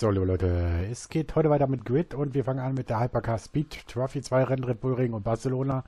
So, liebe Leute, es geht heute weiter mit Grid und wir fangen an mit der Hypercar Speed Trophy 2 Rennen Red Bull Ring und Barcelona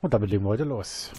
und damit legen wir heute los.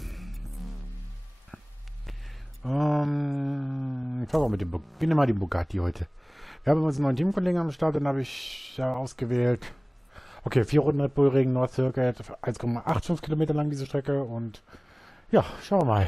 Ähm, fangen wir mit dem Bu wir nehmen mal Bugatti heute. Wir haben uns einen neuen Teamkollegen am Start, den habe ich ja ausgewählt. Okay, vier Runden Red Bull Ring, North Circuit, 1,85 Kilometer lang diese Strecke und ja, schauen wir mal.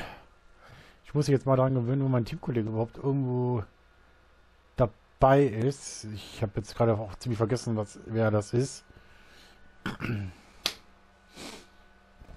Ich muss mich jetzt mal daran gewöhnen, wo mein Teamkollege überhaupt irgendwo dabei ist. Ich habe jetzt gerade auch ziemlich vergessen, was, wer das ist.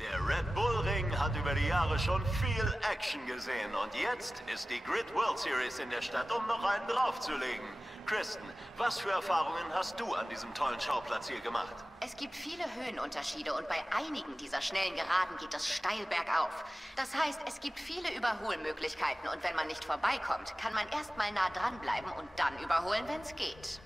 Der Red Bull Ring hat über die Jahre schon viel Action gesehen und jetzt ist die Grid World Series in der Stadt, um noch einen draufzulegen. Kristen, was für Erfahrungen hast du an diesem tollen Schauplatz hier gemacht? Es gibt viele Höhenunterschiede und bei einigen dieser schnellen Geraden geht es steil bergauf. Das heißt, es gibt viele Überholmöglichkeiten und wenn man nicht vorbeikommt, kann man erstmal nah dranbleiben und dann überholen, wenn es geht.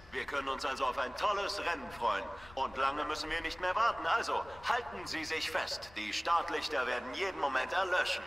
Wir können uns also auf ein tolles Rennen freuen. Und lange müssen wir nicht mehr warten. Also, halten Sie sich fest. Die Startlichter werden jeden Moment erlöschen.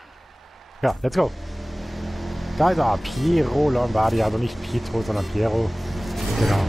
Ja, let's go. Da ist er, Piero Lombardi, also nicht Pietro, sondern Piero. Genau.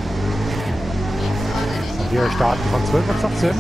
Und wir starten von 12 auf 14.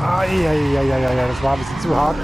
Eieieiei, das war ein bisschen zu hart.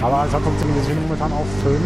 Aber es hat funktioniert. Wir sind momentan auf 5.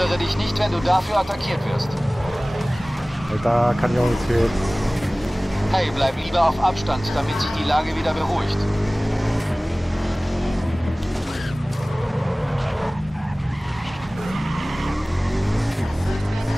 Wundere dich nicht, wenn du dafür attackiert wirst. Da kann ich auch nichts für jetzt. Hey, bleib lieber auf Abstand, damit sich die Lage wieder beruhigt.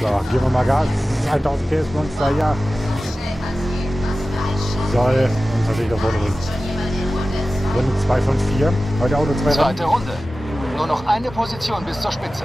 So, geben wir mal Gas. Das ist 1000 PS Monster, ja. Soll uns natürlich nach vorne bringen. Runde 2 von 4. Heute Auto 2 Zweite Runde. Nur noch eine Position bis zur Spitze.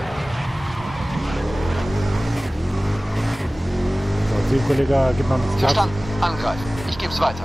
So, Teamkollege, gib mal ein bisschen Gas. Verstanden. Angreifen. Ich geb's weiter.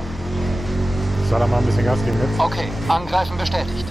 Soll er mal ein bisschen Gas geben jetzt? Okay, angreifen bestätigt.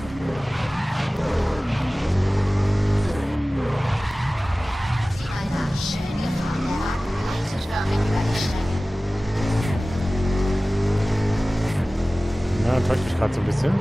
Ja, enttäuscht mich gerade so ein bisschen.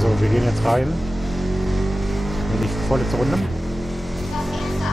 So, wir gehen jetzt rein. Vorletzte Runde.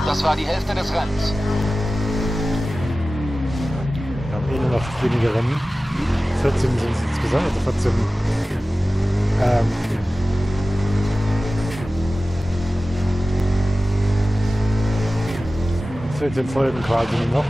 Das war die Hälfte des Rennens. Wir haben eh nur noch wenige Rennen. 14 sind es insgesamt, also 14. Ähm, Folgen quasi noch.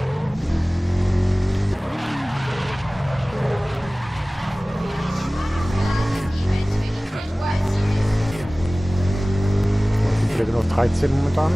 13 momentan.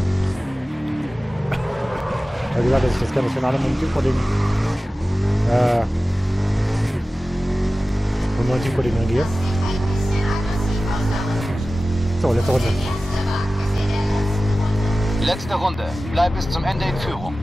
Wie gesagt, das gerne das Finale mit dem äh, vom neuen Teamkollegen angehe. So, letzte Runde. Letzte Runde. Bleib bis zum Ende in Führung.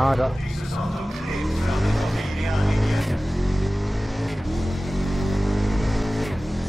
Ah, da.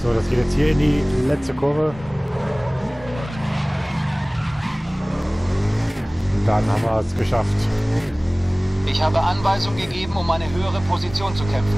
So, das geht jetzt hier in die letzte Kurve. Und dann haben wir es geschafft. Ich habe Anweisung gegeben, um eine höhere Position zu kämpfen.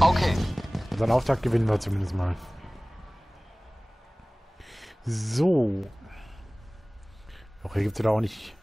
Okay, Unseren Auftakt gewinnen wir zumindest mal. So. Auch hier gibt es ja auch nicht.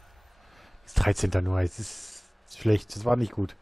Das 13. nur. Es ist schlecht. Das war nicht gut.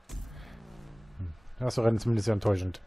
Hm. Das Rennen zumindest ja enttäuschend.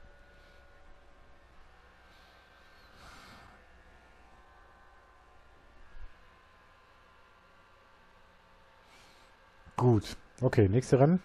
Gut. Okay, nächste Rennen.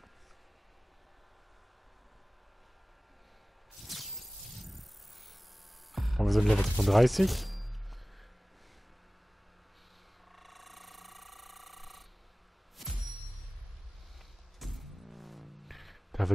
Und wir sind Level 35.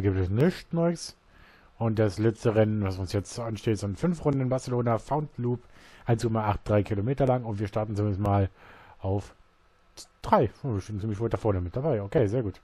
gibt es nichts Neues. Und das letzte Rennen, was uns jetzt ansteht, sind fünf Runden in Barcelona, Found Loop, 1,83 Kilometer lang. Und wir starten zumindest mal auf drei. Oh, wir stehen ziemlich weit da vorne mit dabei. Okay, sehr gut.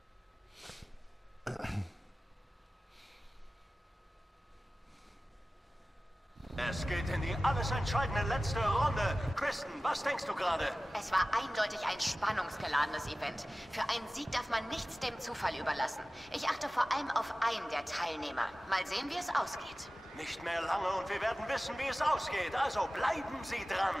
Es geht in die alles entscheidende letzte Runde. Kristen, was denkst du gerade? Es war eindeutig ein spannungsgeladenes Event. Für einen Sieg darf man nichts dem Zufall überlassen. Ich achte vor allem auf einen der Teilnehmer. Mal sehen, wie es ausgeht. Nicht mehr lange und wir werden wissen, wie es ausgeht. Also bleiben Sie dran.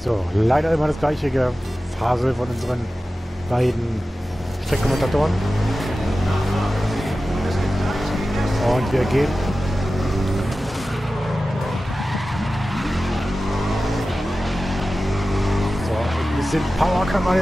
So, leider immer das gleiche Gefasel von unseren beiden Streckkommentatoren. Und wir gehen So, ein bisschen Power kann man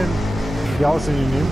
hier aussehen nehmen.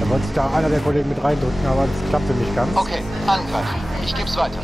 Da wollte sich da einer der Kollegen mit reindrücken, aber das klappte nicht ganz. Okay, angreifen. Ich geb's weiter.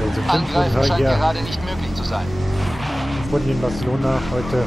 So, zu fünf Angreifen scheint hier gerade nicht möglich zu sein. Runden in Barcelona heute.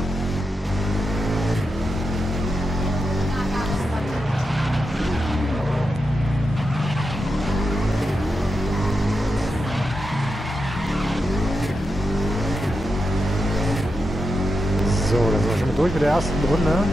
So, dann sind wir schon mal durch mit der ersten Runde.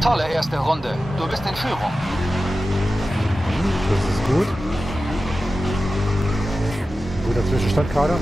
Tolle erste Runde. Du bist in Führung. Das ist gut. Guter Zwischenstand gerade.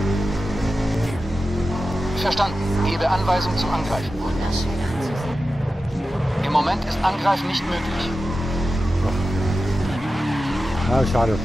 Verstanden. Gebe Anweisung zum Angreifen. Im Moment ist Angreifen nicht möglich. Ah, schade.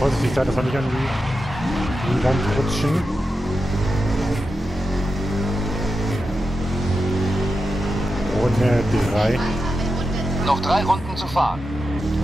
Vorsichtig sein, dass wir nicht an die, die Wand rutschen. Runde 3. Noch drei Runden zu fahren.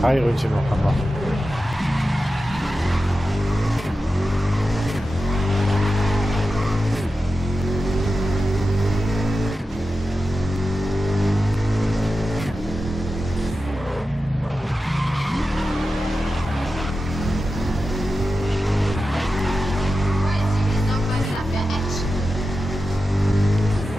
Drei Ründchen noch haben wir.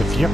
Runde 4.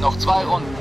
Noch zwei Runden.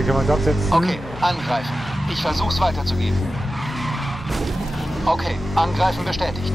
Bisschen kann man es absetzen. Okay, angreifen. Ich versuch's weiterzugeben. Okay, angreifen bestätigt.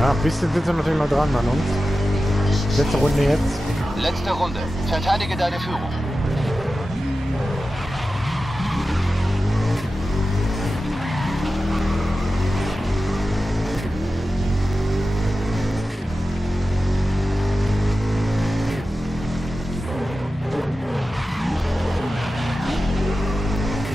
Ja, ein bisschen sind sie natürlich noch dran an uns. Letzte Runde jetzt. Letzte Runde. Verteidige deine Führung.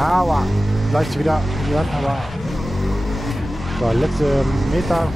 Ja, aber leicht wieder dran, aber so, letzte Meter.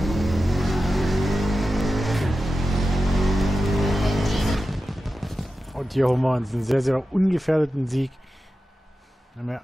Und hier holen wir uns einen sehr, sehr ungefährdeten Sieg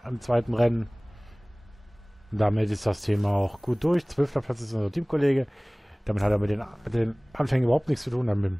am zweiten Rennen. Und damit ist das Thema auch gut durch. Zwölfter Platz ist unser Teamkollege. Damit hat er mit den, mit den Anfängen überhaupt nichts zu tun. Dann mit,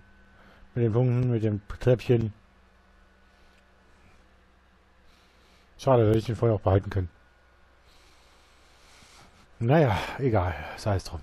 mit den Punkten, mit dem Treppchen. Schade, hätte ich den vorher auch behalten können. Naja, egal. Sei es drum.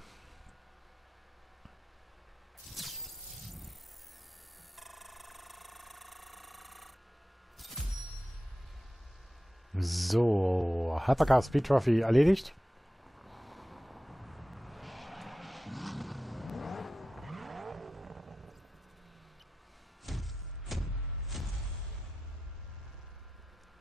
So, Hypercar Speed Trophy erledigt.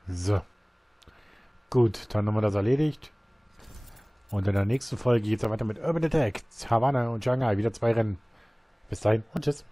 So. Gut, dann haben wir das erledigt. Und in der nächsten Folge geht es weiter mit Urban Attack, Havana und Shanghai. Wieder zwei Rennen. Bis dahin und tschüss.